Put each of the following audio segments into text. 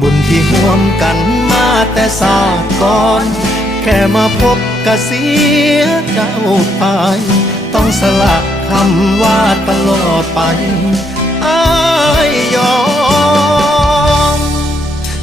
บุญที่ห่วมกันมาแต่สาดก่อน แค่มาพบกะเสียเจ้าไป ต้องสละคำว่าตลอดไปอายยอม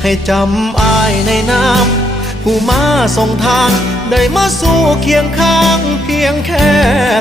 ให้จำอายในน้ำผู้มาส่งทาง ได้มาสู่เคียงข้าง เพียงแค่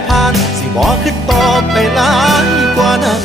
ผ่าน สิบอกขึ้นต่อไปหลายกว่านั้น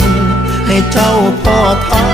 ให้เจ้าพ่อทา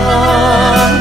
ง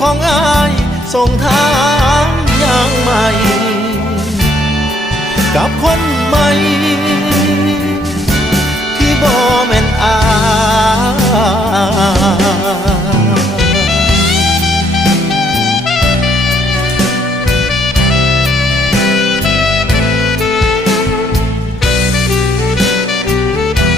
ของอายส่งทางอย่างใหม่ กับคนใหม่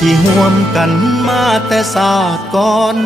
ที่ห่วมกันมาแต่ศาสตร์ก่อน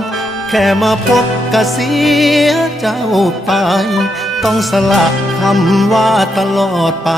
แค่มาพบกะเสียเจ้าไป ต้องสละคำว่าตลอดไป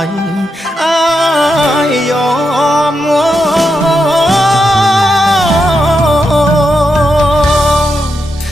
อายยอม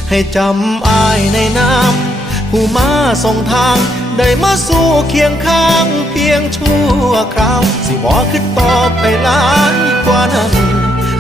ให้จำอายในน้ำผู้มาส่งทางได้มาสู่เคียงข้างเพียงชั่วคราว สิบอขึ้นต่อไปหลายกว่านั้น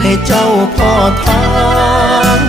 ให้เจ้าพ่อทาง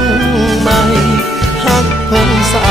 ใหม่หักเพิ่นสา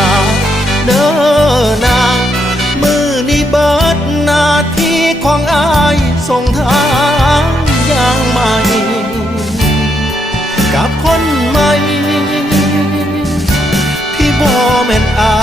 เด้อนางมือนี้เบิดหน้าที่ของอายส่งทางอย่างใหม่กับคนใหม่ที่บ่แม่นอา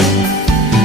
ย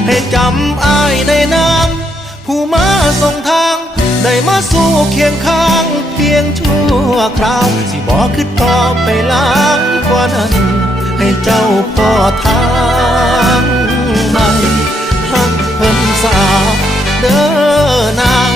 ให้จำอายในน้ำผู้มาส่งทาง ได้มาสู่เคียงข้างเพียงชั่วคราว สิบอกขึ้นต่อไปหลายกว่านั้น ให้เจ้าพ่อทางใหม่หักเพิ่นสาเด้อนาง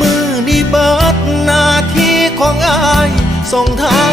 มือนี้เบิดหน้าที่ของอายส่งทา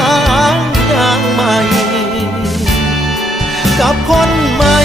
งอย่างใหม่ กับคนใหม่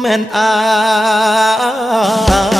แม่นอาย